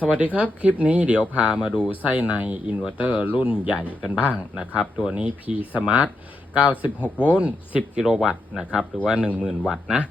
สวัสดีครับ คลิปนี้เดี๋ยวพามาดูไส้ในอินเวอร์เตอร์รุ่นใหญ่กันบ้างนะครับ ตัวนี้ P Smart 96 โวลต์ 10 กิโลวัตต์นะครับ หรือว่า 10,000 วัตต์นะ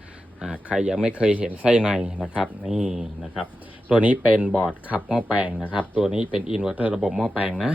ใครยังไม่เคยเห็นไส้ในนะครับ นี่นะครับ ตัวนี้เป็นบอร์ดขับหม้อแปลงนะครับ ตัวนี้เป็นอินเวอร์เตอร์ระบบหม้อแปลงนะ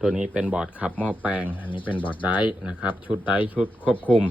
ตัวนี้เป็นบอร์ดขับหม้อแปลง อันนี้เป็นบอร์ดไดร์นะครับ ชุดไดร์ชุดควบคุม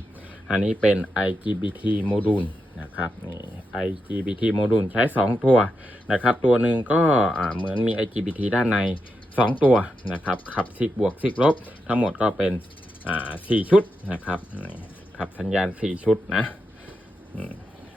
อันนี้เป็น IGBT โมดูล นะครับนี่ IGBT โมดูลใช้ 2 ตัวนะครับ ตัวหนึ่งก็เหมือนมี IGBT ด้านใน 2 ตัวนะครับ ขับซิกบวกซิกลบ ทั้งหมดก็เป็นอ่า4ชุดนะครับขับสัญญาณ 4 ชุดนะ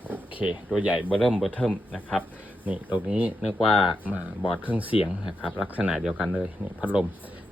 โอเค ตัวใหญ่เบอร์เริ่มเบอร์เทิมนะครับนี่ตรงนี้นึกว่ามาบอร์ดเครื่องเสียงนะครับ ลักษณะเดียวกันเลยนี่พัดลม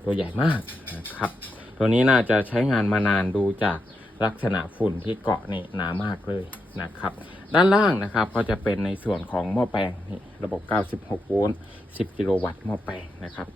ตัวใหญ่มากนะครับ ตัวนี้น่าจะใช้งานมานานดูจาก ลักษณะฝุ่นที่เกาะนี่หนามากเลยนะครับ ด้านล่างนะครับก็จะเป็นในส่วนของหม้อแปลงนี่ระบบ 96 โวลต์ 10 กิโลวัตต์หม้อแปลงนะครับ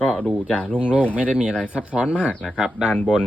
ก็ดูจะโล่งๆ ไม่ได้มีอะไรซับซ้อนมากนะครับ ด้านบน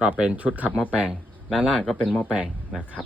ก็เป็นชุดขับหม้อแปลง ด้านล่างก็เป็นหม้อแปลงนะครับ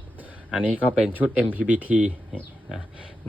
อันนี้ก็เป็นชุด MPPT นี่นะ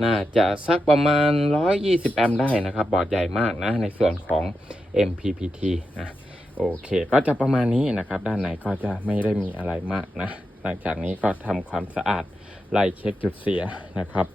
น่าจะสักประมาณ 120 แอมป์ได้นะครับ บอร์ดใหญ่มากนะในส่วนของ MPPT นะ โอเค ก็จะประมาณนี้นะครับ ด้านในก็จะไม่ได้มีอะไรมากนะ หลังจากนี้ก็ทำความสะอาดไล่เช็คจุดเสียนะครับ